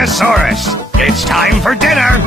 Tyrannosaurus. It's time for dinner.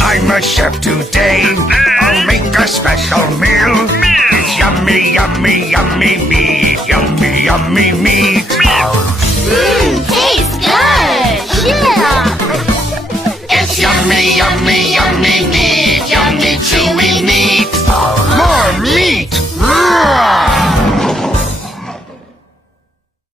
I'm a chef today. I'll make a special meal. It's yummy, yummy, yummy meat. Yummy, yummy meat. Mmm, tastes good. Yeah. It's yummy, yummy, yummy meat.